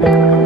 you.